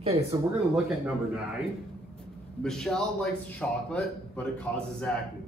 Okay, so we're gonna look at number nine. Michelle likes chocolate, but it causes acne.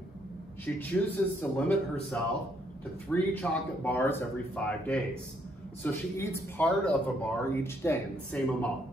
She chooses to limit herself to three chocolate bars every five days. So she eats part of a bar each day in the same amount.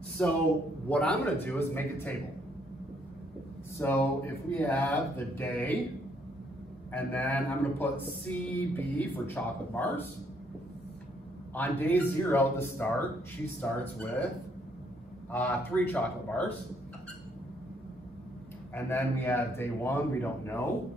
So what I'm gonna do is make a table. So if we have the day, and then I'm gonna put CB for chocolate bars. On day zero, the start, she starts with uh, three chocolate bars. And then we have day one, we don't know.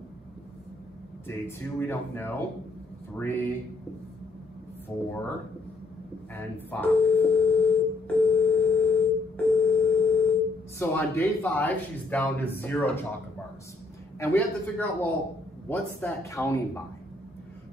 Day two, we don't know. Three, four, and five. So on day five, she's down to zero chocolate bars. And we have to figure out, well, what's that counting by?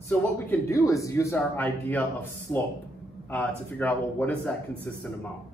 So what we can do is use our idea of slope uh, to figure out, well, what is that consistent amount?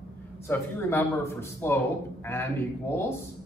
So if you remember for slope, m equals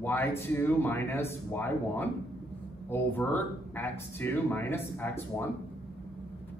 y2 minus y1 over x2 minus x1.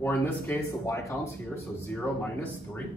Or in this case, the y counts here, so 0 minus 3.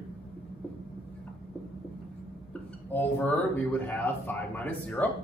Over, we would have 5 minus 0.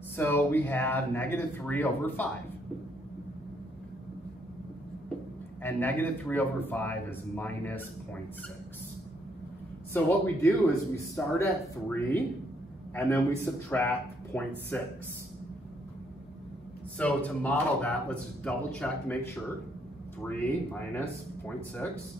So we have negative 3 over 5. And negative 3 over 5 is minus 0.6. So what we do is we start at 3, and then we subtract 0.6. So to model that, let's double check to make sure. 3 minus 0.6,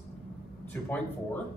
2.4.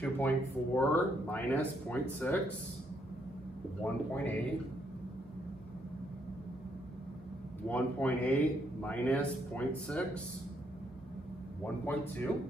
2.4 minus 0.6, 1.8. 1.8 minus 0.6, 1.2.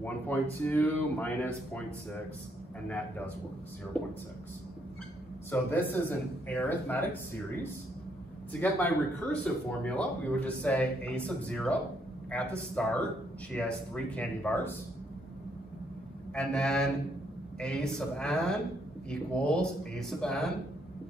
1.2 minus 0.6, and that does work, 0.6. So this is an arithmetic series. To get my recursive formula, we would just say a sub 0 at the start, she has three candy bars. And then a sub n equals a sub n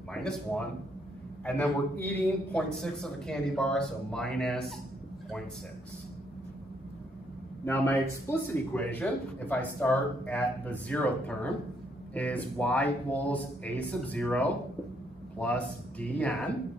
minus 1. And then we're eating 0.6 of a candy bar, so minus 0.6. Now my explicit equation, if I start at the zeroth term, is y equals a sub 0 plus dn.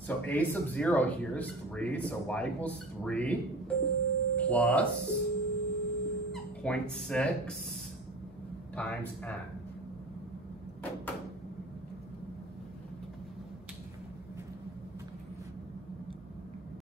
So a sub 0 here is 3, so y equals 3 plus 0.6 times n.